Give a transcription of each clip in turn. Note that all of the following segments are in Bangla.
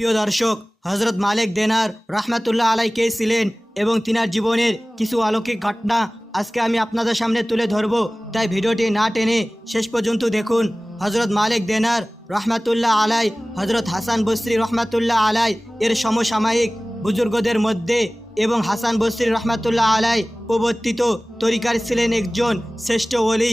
প্রিয় দর্শক হজরত মালিক দেনার রহমাতুল্লাহ আলাই কে ছিলেন এবং তিনার জীবনের কিছু অলৌকিক ঘটনা আজকে আমি আপনাদের সামনে তুলে ধরব। তাই ভিডিওটি না টেনে শেষ পর্যন্ত দেখুন। হজরত মালিক দেনার রহমাতুল্লাহ আলাই হজরত হাসান বসরি রহমাতুল্লাহ আলাই, এর সমসাময়িক বুজুর্গদের মধ্যে এবং হাসান বসরি রহমাতুল্লাহ আলাই প্রবর্তিত তরিকার ছিলেন একজন শ্রেষ্ঠ ওলি।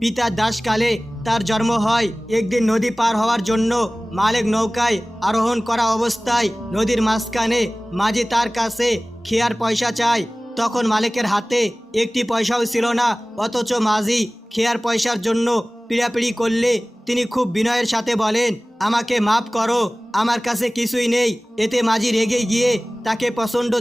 পিতা দাসকালে তার জন্ম হয় একদিন নদী পার হওয়ার জন্য মালিক নৌকায় আরোহণ করা অবস্থায় নদীর মাঝখানে মাঝি তার কাছে খেয়ার পয়সা চায়। তখন মালিকের হাতে একটি পয়সাও ছিল না, অথচ মাঝি খেয়ার পয়সার জন্য পিড়াপিড়ি করলে তিনি খুব বিনয়ের সাথে বলেন, আমাকে মাফ করো, আমার কাছে কিছুই নেই। এতে মাঝি রেগে গিয়ে তাকে প্রচণ্ড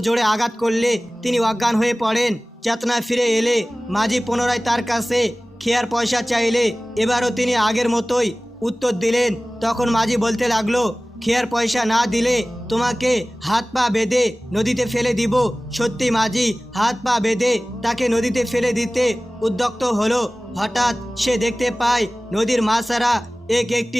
জোরে আঘাত করলে তিনি অজ্ঞান হয়ে পড়েন। চেতনা ফিরে এলে মাঝি পুনরায় তার কাছে খেয়ার পয়সা চাইলে এবারও তিনি আগের মতোই উত্তর দিলেন। তখন মাঝি বলতে লাগল, খেয়ার পয়সা না দিলে তোমাকে হাত পা বেঁধে নদীতে ফেলে দিব। সত্যি মাঝি, হাত পা বেঁধে তাকে নদীতে ফেলে দিতে উদ্যক্ত হলো। হঠাৎ সে দেখতে পায়, নদীর মাছারা এক একটি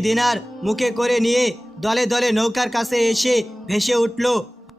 দিনার মুখে করে নিয়ে দলে দলে নৌকার কাছে এসে ভেসে উঠল।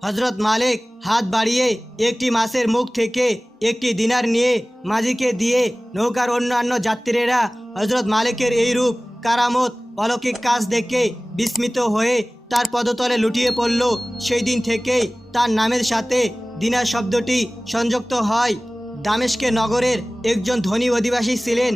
হজরত মালিক হাত বাড়িয়ে একটি মাছের মুখ থেকে একটি দিনার নিয়ে মাঝিকে দিয়ে নৌকার অন্যান্য যাত্রীরা হজরত মালিকের এই রূপ, কারামত, অলৌকিক কাজ দেখে বিস্মিত হয়ে তার পদতলে লুটিয়ে পড়ল। সেই দিন থেকেই তার নামের সাথে দিনার শব্দটি সংযুক্ত হয়। দামেশকে নগরের একজন ধনী অধিবাসী ছিলেন।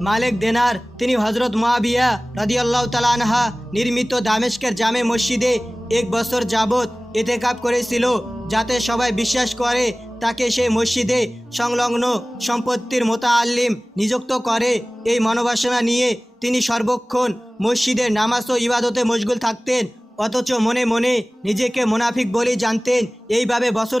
মালিক দেনার, তিনি হজরত মহাবিয়া রাদিয়াল্লাহ তালানহা নির্মিত দামেশকের জামে মসজিদে এক বছর যাবৎ এতেকাপ করেছিল যাতে সবাই বিশ্বাস করে, তাকে সেই মসজিদে সংলগ্ন সম্পত্তির মোতাআল্লিম নিযুক্ত করে। এই মনোবাসনা নিয়ে তিনি সর্বক্ষণ মসজিদের নামাজ ও ইবাদতে মশগুল থাকতেন, অথচ মনে মনে নিজেকে মোনাফিক বলেই জানতেন। এইভাবে বছর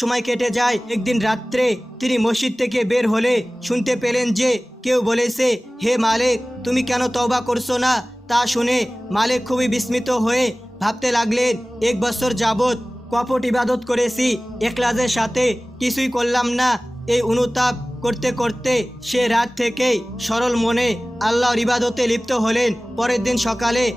সময় কেটে যায়, একদিন রাত্রে তিনি মসজিদ থেকে বের হলে শুনতে পেলেন যে কেউ বলেছে, হে মালিক, তুমি কেন তওবা করছ না? তা শুনে মালিক খুবই বিস্মিত হয়ে ভাবতে লাগলেন এক বছর যাবৎ কপট ইবাদত করেছি একলাজের সাথে কিছুই করলাম না। এই অনুতাপ করতে করতে সে রাত থেকেই সরল মনে আল্লাহর ইবাদতে লিপ্ত হলেন। পরের দিন সকালে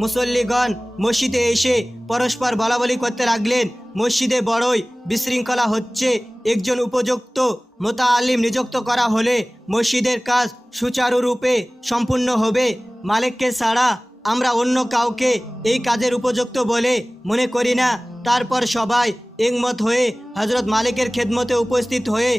মুসল্লিগণ মসজিদে এসে পরস্পর বলাবলি করতে লাগলেন, মসজিদে বড়ই বিশৃঙ্খলা হচ্ছে। একজন উপযুক্ত মোতাআল্লিম নিযুক্ত করা হলে মসজিদের কাজ সুচারুরূপে সম্পূর্ণ হবে। মালিককে ছাড়া আমরা অন্য কাউকে এই কাজের উপযুক্ত বলে মনে করি না। তারপর সবাই একমত হয়ে হজরত মালিকের খেদমতে উপস্থিত হয়ে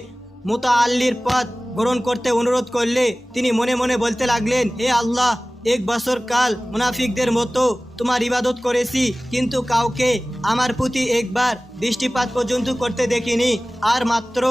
মোতা আল্লির পথ গ্রহণ করতে অনুরোধ করলে তিনি মনে মনে বলতে লাগলেন, হে আল্লাহ, এক বছর কাল মুনাফিকদের মতো তোমার ইবাদত করেছি, কিন্তু কাউকে আমার প্রতি একবার দৃষ্টিপাত পর্যন্ত করতে দেখিনি। আর মাত্র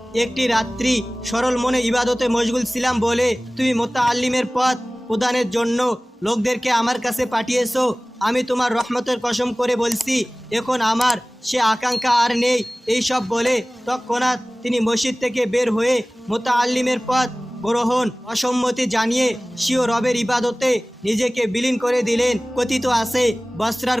একটি রাত্রি সরল মনে ইবাদতে মশগুল ছিলাম বলে তুমি মোতাআল্লিমের পথ প্রদানের জন্য লোকদেরকে আমার কাছে পাঠিয়েছো, আমি তোমার রহমতের কসম করে বলছি, এখন আমার সে আকাঙ্ক্ষা আর নেই। এই সব বলে তৎক্ষণাৎ তিনি মসজিদ থেকে বের হয়ে মোতাআল্লিমের পথ গ্রহণ, অসম্মতি জানিয়ে সিও রবের ইবাদতে নিজেকে বিলীন করে দিলেন। কথিত আছে, বস্ত্রার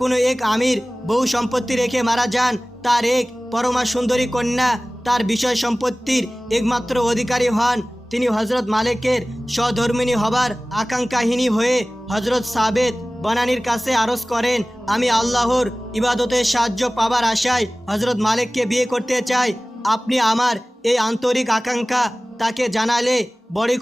কোনো এক আমির বহু সম্পত্তি রেখে মারা যান। তার এক পরমা সুন্দরী কন্যা, তার বিষয় সম্পত্তির একমাত্র অধিকারী হন। তিনি হজরত মালিকের সধর্মিনী হবার আকাঙ্ক্ষাহীনী হয়ে হজরত সাবেদ বনানির কাছে আরজ করেন, আমি আল্লাহর ইবাদতের সাহায্য পাবার আশায় হজরত মালিককে বিয়ে করতে চাই। আপনি আমার এই আন্তরিক আকাঙ্ক্ষা তাকে জানালে বড়ই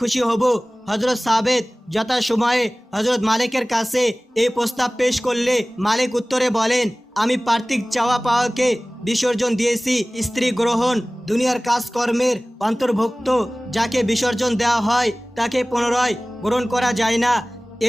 খুশি হব। হজরত সাবেদ যথাসময়ে হজরত মালিকের কাছে এই প্রস্তাব পেশ করলে মালিক উত্তরে বলেন আমি পার্থিক চাওয়া পাওয়াকে বিসর্জন দিয়েছি স্ত্রী গ্রহণ, দুনিয়ার কাজকর্মের অন্তর্ভুক্ত। যাকে বিসর্জন দেওয়া হয়, তাকে পুনরায় গ্রহণ করা যায় না।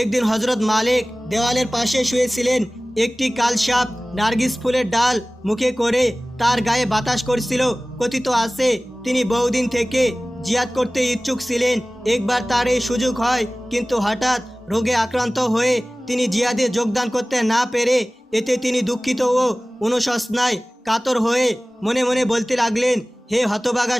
একদিন হজরত মালিক দেওয়ালের পাশে শুয়েছিলেন। একটি কালসাপ নার্গিস ফুলের ডাল মুখে করে তার গায়ে বাতাস করছিল, কথিত আছে তিনি বহুদিন থেকে জিয়াদ করতে ইচ্ছুক ছিলেন। একবার তার এই সুযোগ হয়, কিন্তু হঠাৎ রোগে আক্রান্ত হয়ে তিনি জিয়াদে যোগদান করতে না পেরে এতে তিনি দুঃখিত ও অনুশোচনায় কাতর হয়ে মনে মনে বলতে লাগলেন, হে হতবাগা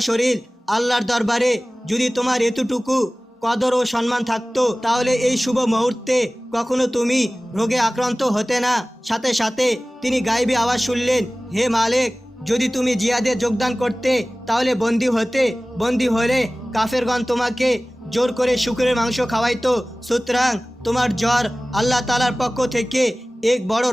শরীর, আল্লাহর দরবারে যদি তোমার এতটুকু কদর ও সম্মান থাকতো, তাহলে এই শুভ মুহূর্তে কখনো তুমি রোগে আক্রান্ত হতে না। সাথে সাথে তিনি গাইবে আওয়াজ শুনলেন, হে মালিক, যদি তুমি জিয়াদে যোগদান করতে, তাহলে বন্দি হতে, বন্দি হলে কাফেরগণ তোমাকে জোর করে শুকুরের মাংস খাওয়াইতো। সুতরাং তোমার জ্বর আল্লাহ তালার পক্ষ থেকে এক বড়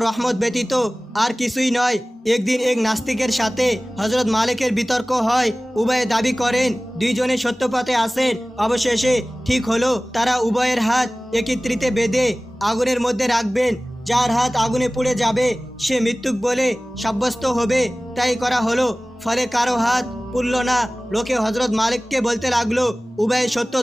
রহমত ব্যতীত আর কিছুই নয়। একদিন এক নাস্তিকের সাথে হজরত মালিকের বিতর্ক হয়। উভয়ে দাবি করেন, দুইজনে সত্যপথে আসেন অবশেষে ঠিক হলো, তারা উভয়ের হাত একত্রিতে বেঁধে আগুনের মধ্যে রাখবেন। যার হাত আগুনে পুড়ে যাবে, সে মৃত্যুক বলে সাব্যস্ত হবে। তাই করা হলো। ফলে কারও হাত পুড়ল না। লোকে হজরত মালিককে বলতে লাগল, উভয় সত্য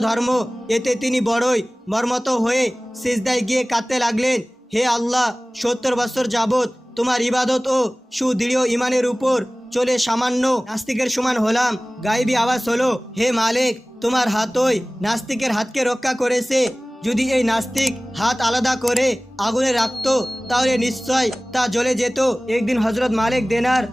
ধর্ম, এতে তিনি বড়ই মর্মত হয়ে সিজদায় গিয়ে কাঁদতে লাগলেন। হে আল্লাহ, সত্তর বছর যাবত তোমার ইবাদত ও সুদৃঢ় ইমানের উপর চলে সামান্য নাস্তিকের সমান হলাম। গাইবি আওয়াজ হলো, হে মালিক, তোমার হাতই নাস্তিকের হাতকে রক্ষা করেছে। যদি এই নাস্তিক হাত আলাদা করে আগুনে রাখতো, তাহলে নিশ্চয় তা জ্বলে যেত। একদিন হজরত মালিক দেনার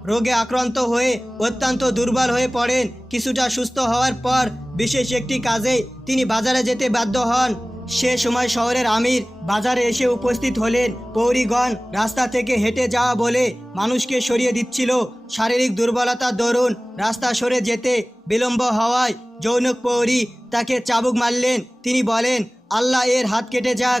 রোগে আক্রান্ত হয়ে অত্যন্ত দুর্বল হয়ে পড়েন। কিছুটা সুস্থ হওয়ার পর বিশেষ একটি কাজে তিনি বাজারে যেতে বাধ্য হন। সে সময় শহরের আমির বাজারে এসে উপস্থিত হলেন। পৌরীগণ রাস্তা থেকে হেঁটে যাওয়া বলে মানুষকে সরিয়ে দিচ্ছিল। শারীরিক দুর্বলতার দরুন রাস্তা সরে যেতে বিলম্ব হওয়ায় যৌনক পৌরী তাকে চাবুক মারলেন। তিনি বলেন, আল্লাহ এর হাত কেটে যাক,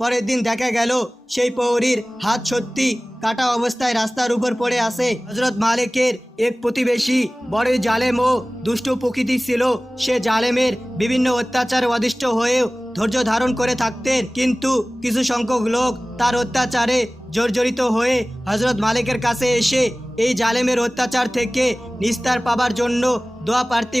পরের দিন দেখা গেল। সেই পৌরীর হাত সত্যি কাটা অবস্থায় রাস্তার উপর পড়ে আসে হজরত মালিকের এক প্রতিবেশী বড়ই জালেম ও দুষ্ট প্রকৃতি ছিল। সে জালেমের বিভিন্ন অত্যাচার অদিষ্ট হয়েও ধৈর্য ধারণ করে থাকতেন। কিন্তু কিছু সংখ্যক লোক তার অত্যাচারে জর্জরিত হয়ে হজরত মালিকের কাছে এসে এই জালেমের অত্যাচার থেকে নিস্তার পাবার জন্য দোয়া প্রার্থী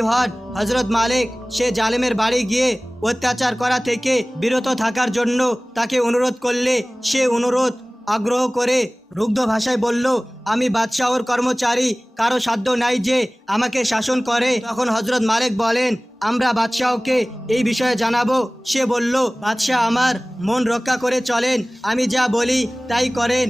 হন। হজরত মালিক সে জালেমের বাড়ি গিয়ে অত্যাচার করা থেকে বিরত থাকার জন্য তাকে অনুরোধ করলে সে অনুরোধ আগ্রহ করে রুগ্ধ ভাষায় বলল আমি বাদশাহর কর্মচারী, কারও সাধ্য নাই যে আমাকে শাসন করে। তখন হজরত মালিক বলেন, আমরা বাদশাহকে এই বিষয়ে জানাব। সে বলল, বাদশাহ আমার মন রক্ষা করে চলেন, আমি যা বলি তাই করেন।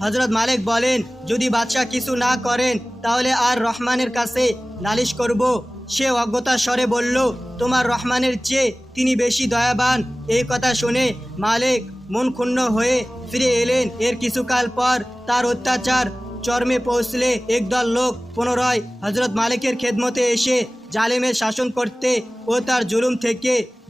হজরত মালিক বলেন, যদি বাদশাহ কিছু না করেন, তাহলে আর রহমানের কাছে নালিশ করব। সে অজ্ঞতার স্বরে বলল, তোমার রহমানের চেয়ে তিনি বেশি দয়াবান। এই কথা শুনে মালিক মন ক্ষুণ্ণ হয়ে ফিরে এলেন। এর কিছুকাল পর তার অত্যাচার চরমে পৌঁছলে একদল লোক পুনরায় হজরত মালিকের খেদমতে এসে জালেমের শাসন করতে ও তার জুলুম থেকে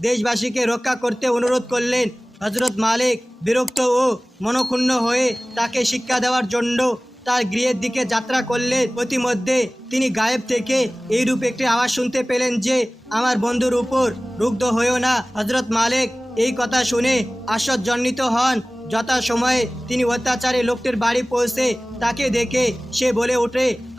দেশবাসীকে রক্ষা করতে অনুরোধ করলেন। হজরত মালিক বিরক্ত ও মনক্ষুণ্ণ হয়ে তাকে শিক্ষা দেওয়ার জন্য তার গৃহের দিকে যাত্রা করলেন। প্রতিমধ্যে তিনি গায়েব থেকে এইরূপ একটি আওয়াজ শুনতে পেলেন যে, আমার বন্ধুর উপর রুগ্ধ হয়েও না। হজরত মালিক এই কথা শুনে আশ্চর্যজনিত হন। যথা সময়ে তিনি অত্যাচারে লোকটির বাড়ি পৌঁছে তাকে দেখে সে বলে ওঠে,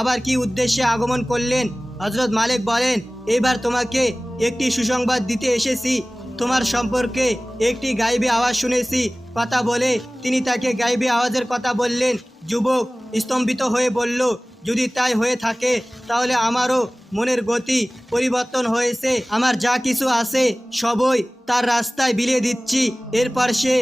আবার কি উদ্দেশ্যে আগমন করলেন? হজরত মালিক বলেন এবার তোমাকে একটি সুসংবাদ দিতে এসেছি। তোমার সম্পর্কে একটি গাইবে আওয়াজ শুনেছি। কথা বলে তিনি তাকে গাইবে আওয়াজের কথা বললেন। যুবক স্তম্ভিত হয়ে বলল, যদি তাই হয়ে থাকে, তাহলে আমারও মনের গতি পরিবর্তন হয়েছে। আমার যা কিছু আছে সবই তার রাস্তায় বিলিয়ে দিচ্ছি। এরপর সে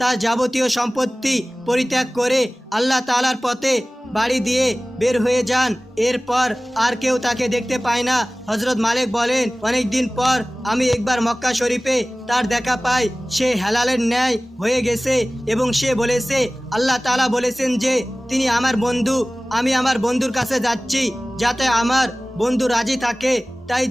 তার যাবতীয় সম্পত্তি পরিত্যাগ করে আল্লাহ তালার পথে বাড়ি দিয়ে বের হয়ে যান। এরপর আর কেউ তাকে দেখতে পায় না। হজরত মালিক বলেন, অনেক দিন পর আমি একবার মক্কা শরীফে তার দেখা পাই। সে হেলালের ন্যায় হয়ে গেছে এবং সে বলেছে, আল্লাহ তালা বলেছেন যে, তিনি আমার বন্ধু, আমি আমার বন্ধুর কাছে যাচ্ছি, যাতে আমার বন্ধু রাজি থাকে, তাই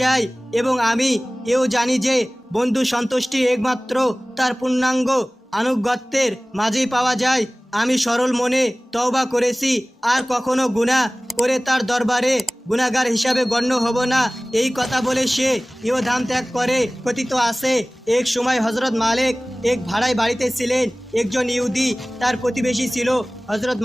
চাই। এবং আমি এও জানি যে বন্ধু সন্তুষ্টি একমাত্র তার পূর্ণাঙ্গ আনুগত্যের মাঝেই পাওয়া যায়। আমি সরল মনে তওবা করেছি, আর কখনো গুণা করে তার দরবারে গুণাগার হিসাবে গণ্য হব না। এই কথা বলে সে ইহ ধাম ত্যাগ করে, কথিত আছে, এক সময় হজরত মালিক এক ভাড়ায় বাড়িতে ছিলেন। একজন ইহুদি, তার প্রতিবেশী ছিল। হজরত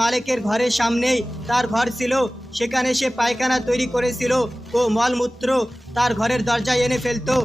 মালিকের ঘরের সামনেই তার ঘর ছিল। সেখানে সে পায়খানা তৈরি করেছিল ও মলমূত্র তার ঘরের দরজায় এনে ফেলতো।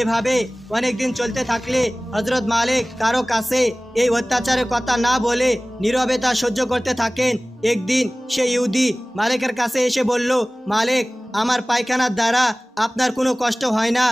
এভাবে অনেক দিন চলতে থাকলে হজরত মালিক কারও কাছে এই অত্যাচারের কথা না বলে নীরবে তা সহ্য করতে থাকেন। একদিন সে ইহুদি মালিকের কাছে এসে বলল, মালিক, আমার পায়খানার দ্বারা আপনার কোনো কষ্ট হয় না।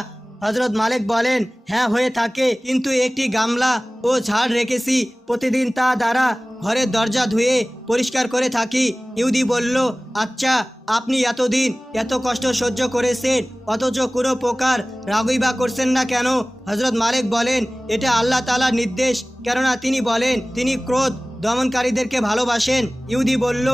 হজরত মালিক বলেন হ্যাঁ হয়ে থাকে, কিন্তু একটি গামলা ও ঝাড় রেখেছি। প্রতিদিন তা দ্বারা ঘরের দরজা ধুয়ে পরিষ্কার করে থাকি। ইহুদি বলল আচ্ছা আপনি এতদিন এত কষ্ট সহ্য করেছেন, অথচ কোনো প্রকার রাগুই বা করছেন না কেন? হজরত মালিক বলেন, এটা আল্লাহ তালার নির্দেশ। কেননা তিনি বলেন, তিনি ক্রোধ দমনকারীদেরকে ভালোবাসেন। ইহুদি বলল,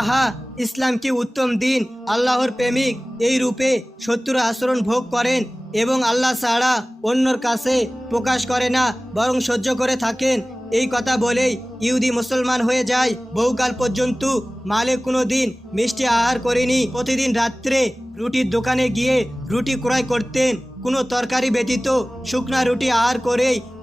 আহা, ইসলাম কি উত্তম দিন? আল্লাহর প্রেমিক এই রূপে শত্রুর আচরণ ভোগ করেন এবং আল্লাহ ছাড়া অন্যর কাছে প্রকাশ করে না, বরং সহ্য করে থাকেন। এই কথা বলেই ইহুদি মুসলমান হয়ে যায়। বহুকাল পর্যন্ত মালে কোনো দিন মিষ্টি আহার করেনি। প্রতিদিন রাত্রে রুটির দোকানে গিয়ে রুটি ক্রয় করতেন। কোনো তরকারি ব্যতীত শুকনা রুটি আহার করেই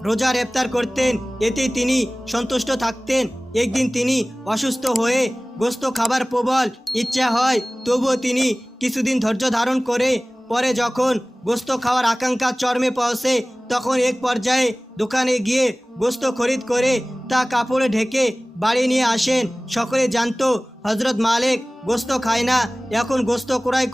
রোজার ইফতার করতেন। এতেই তিনি সন্তুষ্ট থাকতেন। একদিন তিনি অসুস্থ হয়ে গোস্ত খাবার প্রবল ইচ্ছা হয়, তবুও তিনি কিছুদিন ধৈর্য ধারণ করে পরে যখন গোস্ত খাওয়ার আকাঙ্ক্ষা চর্মে পৌঁছে, তখন এক পর্যায়ে দোকানে গিয়ে গোস্ত খরিদ করে তা কাপড়ে ঢেকে বাড়ি নিয়ে আসেন। সকলে জানতো হজরত মালিক গোস্ত খায় না। এখন গোস্ত ক্রয়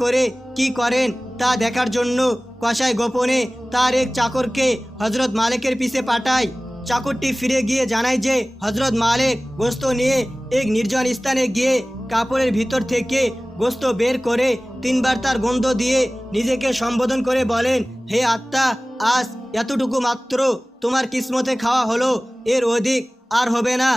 করে কি করেন তা দেখার জন্য কষায় গোপনে তার এক চাকরকে হজরত মালিকের পিছে পাঠায়। চাকরটি ফিরে গিয়ে জানায় যে হজরত মালিক গোস্ত নিয়ে এক নির্জন স্থানে গিয়ে কাপড়ের ভিতর থেকে গোস্ত বের করে তিনবার তার গন্ধ দিয়ে নিজেকে সম্বোধন করে বলেন, হে আত্মা, আজ এতটুকু মাত্র তোমার কিসমতে খাওয়া হলো, এর অধিক আর হবে না।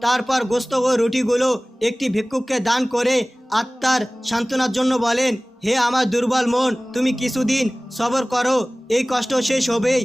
তারপর গোস্ত ও রুটিগুলো একটি ভিক্ষুককে দান করে আত্মার সান্ত্বনার জন্য বলেন, হে আমার দুর্বল মন, তুমি কিছুদিন সবর করো, এই কষ্ট শেষ হবেই।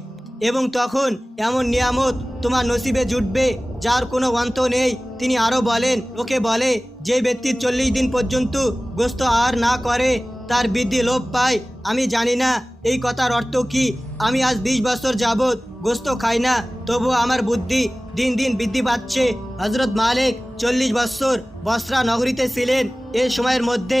এবং তখন এমন নিয়ামত তোমার নসিবে জুটবে, যার কোনো অন্ত নেই। তিনি আরও বলেন লোকে বলে, যে ব্যক্তির চল্লিশ দিন পর্যন্ত গোস্ত আর না করে, তার বৃদ্ধি লোপ পায়। আমি জানি না, এই কথার অর্থ কি? আমি আজ বিশ বছর যাবৎ গোস্ত খাই না তবুও আমার বুদ্ধি দিন দিন বৃদ্ধি পাচ্ছে। হজরত মালিক চল্লিশ বছর বসরা নগরীতে ছিলেন। এ সময়ের মধ্যে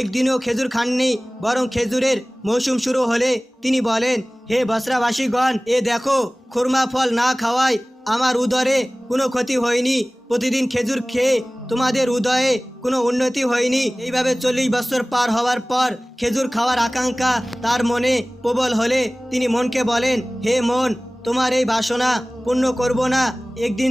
একদিনও খেজুর খাননি, বরং খেজুরের মৌসুম শুরু হলে তিনি বলেন, হে বসরাবাসীগণ, এ দেখো, খুরমা ফল না খাওয়ায় আমার উদরে কোনো ক্ষতি হয়নি। প্রতিদিন খেজুর খেয়ে তোমাদের উদয়ে কোনো উন্নতি হয়নি। এইভাবে চল্লিশ বছর পার হওয়ার পর খেজুর খাওয়ার আকাঙ্ক্ষা তার মনে প্রবল হলে তিনি মনকে বলেন, হে মন, তোমার এই বাসনা পূর্ণ করব না। একদিন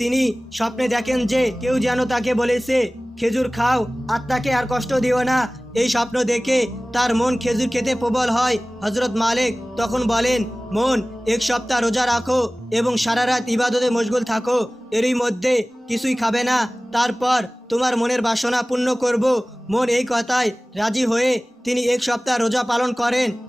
তিনি স্বপ্নে দেখেন যে কেউ যেন তাকে বলেছে, খেজুর খাও, আত্মাকে আর কষ্ট দিও না। এই স্বপ্ন দেখে তার মন খেজুর খেতে প্রবল হয়। হজরত মালিক তখন বলেন, মন, এক সপ্তাহ রোজা রাখো এবং সারা রাত ইবাদতে মশগুল থাকো। এরই মধ্যে কিছুই খাবে না। তারপর তোমার মনের বাসনা পূর্ণ করব। মন এই কথায় রাজি হয়ে তিনি এক সপ্তাহ রোজা পালন করেন।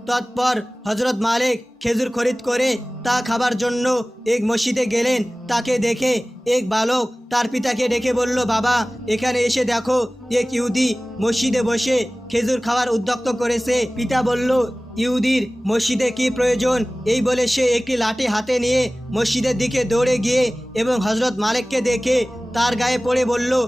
তৎপর হজরত মালিক খেজুর খরিদ করে তা খাবার জন্য এক মসজিদে গেলেন। তাকে দেখে এক বালক তার পিতাকে ডেকে বলল, বাবা, এখানে এসে দেখো, এক ইহুদি মসজিদে বসে খেজুর খাওয়ার উদ্যক্ত করেছে। পিতা বলল ইহুদির মসজিদে কি প্রয়োজন? এই বলে সে একটি লাঠি হাতে নিয়ে মসজিদের দিকে দৌড়ে গিয়ে এবং হজরত মালিককে দেখে তার গায়ে পড়ে বলল,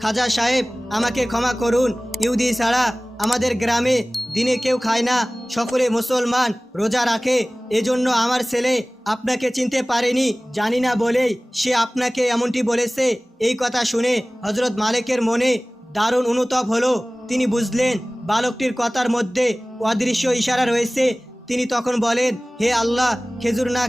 খাজা সাহেব, আমাকে ক্ষমা করুন। ইহুদি ছাড়া আমাদের গ্রামে দিনে কেউ খায় না। সকলে মুসলমান, রোজা রাখে। এজন্য আমার ছেলে আপনাকে চিনতে পারেনি। জানি না বলেই সে আপনাকে এমনটি বলেছে। এই কথা শুনে হজরত মালিকের মনে দারুণ অনুতাপ হলো। তিনি বুঝলেন, বালকটির কথার মধ্যে অদৃশ্য ইশারা রয়েছে। তিনি তখন বলেন, হে আল্লাহ, খেজুর না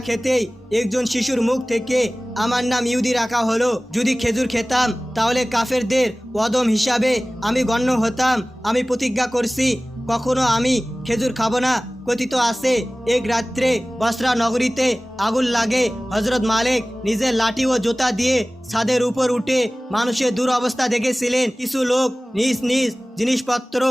খেতেই একজন শিশুর মুখ থেকে আমার নাম ইউদি রাখা হলো। যদি খেজুর খেতাম, তাহলে কাফেরদের অদম হিসাবে আমি গণ্য হতাম। আমি প্রতিজ্ঞা করছি, কখনো আমি খেজুর খাব না। কথিত আছে, এক রাত্রে বসরা নগরীতে আগুন লাগে। হজরত মালিক নিজের লাঠি ও জুতা দিয়ে ছাদের উপর উঠে মানুষের দুরবস্থা দেখেছিলেন। কিছু লোক নিজ নিজ জিনিসপত্র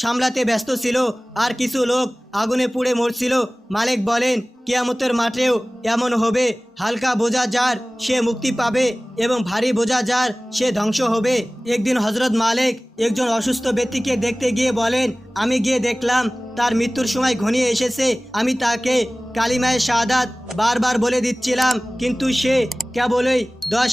সামলাতে ব্যস্ত ছিল আর কিছু লোক আগুনে পুড়ে মরছিল। মালিক বলেন, কিয়ামতের মাঠেও এমন হবে। হালকা বোঝা যার সে মুক্তি পাবে এবং ভারী বোঝা যার সে ধ্বংস হবে। একদিন হজরত মালিক একজন অসুস্থ ব্যক্তিকে দেখতে গিয়ে বলেন, আমি গিয়ে দেখলাম তার মৃত্যুর সময় ঘনিয়ে এসেছে। আমি তাকে কালিমায় শাহাদাত বারবার বলে দিচ্ছিলাম, কিন্তু সে কেবলই দশ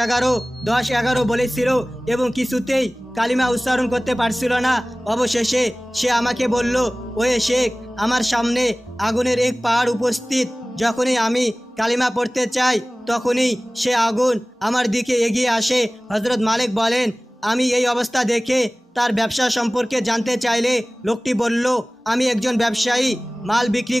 এগারো দশ এগারো বলেছিল এবং কিছুতেই কালিমা উচ্চারণ করতে পারছিল না। অবশেষে সে আমাকে বলল ওয়ে শেখ, আমার সামনে আগুনের এক পাহাড় উপস্থিত। যখনই আমি কালিমা পড়তে চাই, তখনই সে আগুন আমার দিকে এগিয়ে আসে। হজরত মালিক বলেন, আমি এই অবস্থা দেখে তার ব্যবসা সম্পর্কে জানতে চাইলে লোকটি বলল, আমি একজন ব্যবসায়ী, মাল বিক্রি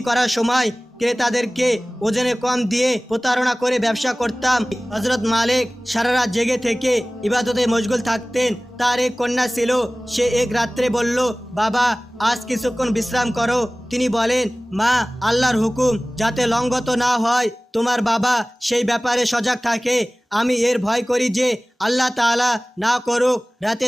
করার সময় ক্রেতাদেরকে ওজনে কম দিয়ে প্রতারণা করে ব্যবসা করতাম। হজরত মালিক সারা রাত জেগে থেকে ইবাদতে মশগুল থাকতেন। তার এক কন্যা ছিল, সে এক রাত্রে বলল, বাবা, আজ কিছুক্ষণ বিশ্রাম করো। তিনি বলেন, মা, আল্লাহর হুকুম, যাতে লঙ্গত না হয়, তোমার বাবা সেই ব্যাপারে সজাগ থাকে। আমি এর ভয় করি যে আল্লাহ তাআলা না করুক। রাতে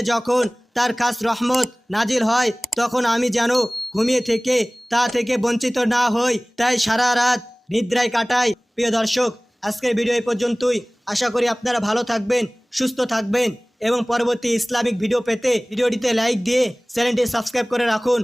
যখন তার খাস রহমত নাজিল হয়, তখন আমি যেন ঘুমিয়ে থেকে তা থেকে বঞ্চিত না হই। তাই সারা রাত নিদ্রায় কাটাই। প্রিয় দর্শক, আজকের ভিডিও এই পর্যন্তই। আশা করি আপনারা ভালো থাকবেন, সুস্থ থাকবেন এবং পরবর্তী ইসলামিক ভিডিও পেতে ভিডিওটিতে লাইক দিয়ে চ্যানেলটি সাবস্ক্রাইব করে রাখুন।